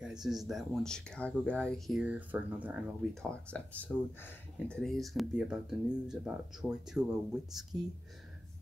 guys, this is that one Chicago guy here for another MLB Talks episode, and today is going to be about the news about Troy Tulowitzki.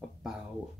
About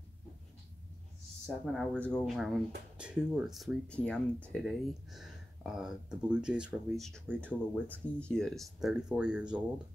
seven hours ago, around 2 or 3 p.m. today, uh, the Blue Jays released Troy Tulowitzki. He is 34 years old.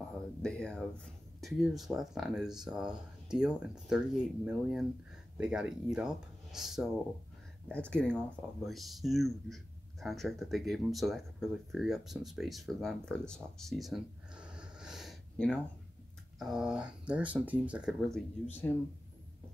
Uh, they have two years left on his uh, deal and 38 million they got to eat up. So that's getting off of a huge contract that they gave him, so that could really free up some space for them for this off season. You know, uh, there are some teams that could really use him.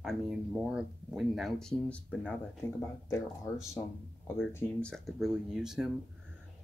I mean, more of win now teams, but now that I think about it, there are some other teams that could really use him.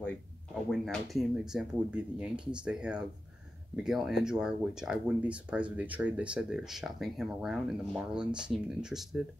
Like a win now team example would be the Yankees. They have Miguel Andujar, which I wouldn't be surprised if they trade. They said they were shopping him around, and the Marlins seemed interested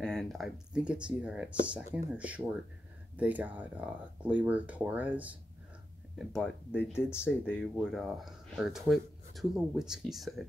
and I think it's either at second or short. They got uh, Gleyber Torres, but they did say they would, uh, or Tulowitzki said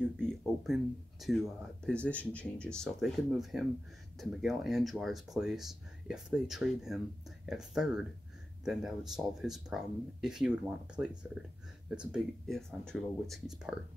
would be open to uh, position changes. So if they could move him to Miguel Andujar's place, if they trade him at third, then that would solve his problem if he would want to play third. That's a big if on Tulowitzki's part.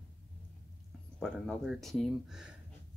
But another team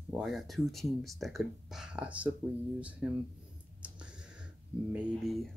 well, I got two teams that could possibly use him. Maybe.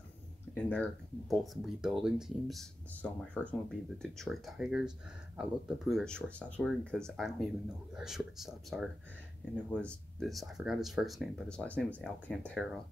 And they're both rebuilding teams. So my first one would be the Detroit Tigers. I looked up who their shortstops were because I don't even know who their shortstops are. And it was this, I forgot his first name, but his last name was Alcantara.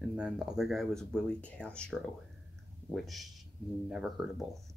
And then the other guy was Willi Castro, which never heard of both.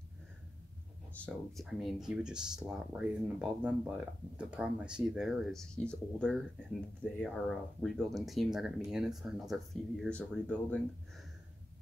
So, I mean, he would just slot right in above them. But the problem I see there is he's older and they are a rebuilding team. They're going to be in it for another few years of rebuilding.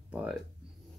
But,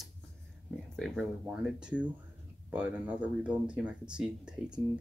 I mean, if they really wanted to, but another rebuilding team I could see taking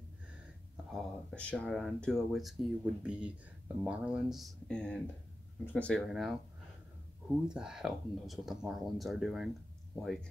uh, a shot on Tulowitzki would be the Marlins. And I'm just going to say right now, who the hell knows what the Marlins are doing? Like,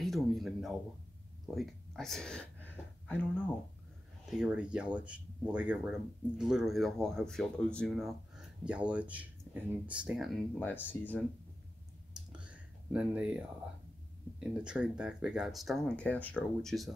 I, don't even know. Like, I, I don't know. They get rid of Yelich. Well, they get rid of literally their whole outfield. Ozuna, Yelich, and Stanton last season. And then they, uh, in the trade back, they got Starlin Castro, which is a,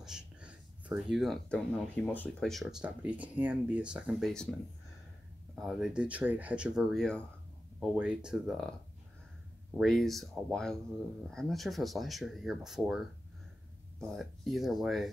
for you don't, don't know, he mostly plays shortstop, but he can be a second baseman. Uh, they did trade Hechavarria away to the Rays a while. I'm not sure if it was last year or the year before, but either way,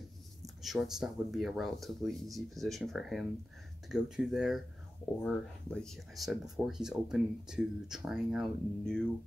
shortstop would be a relatively easy position for him to go to there. Or, like I said before, he's open to trying out new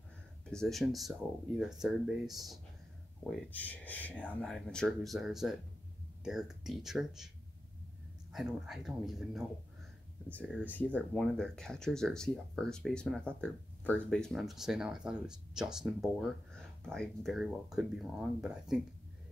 positions. So either third base, which yeah, I'm not even sure who's there. Is that Derek Dietrich? I don't. I don't even know. Is, there, is he either one of their catchers or is he a first baseman? I thought they're first baseman. I'm just saying now. I thought it was Justin Bour, but I very well could be wrong. But I think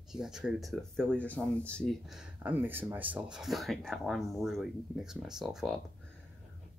he got traded to the Phillies or something. See, I'm mixing myself up right now. I'm really mixing myself up.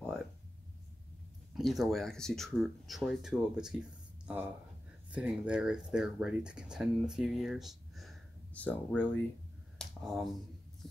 But either way, I can see Troy Tulowitzki uh, fitting there if they're ready to contend in a few years. So really, um,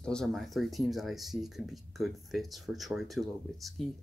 those are my three teams that I see could be good fits for Troy Tulowitzki.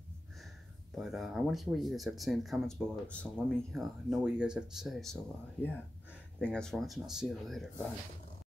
But uh, I want to hear what you guys have to say in the comments below. So let me uh, know what you guys have to say. So uh, yeah, thank you guys for watching. I'll see you later. Bye.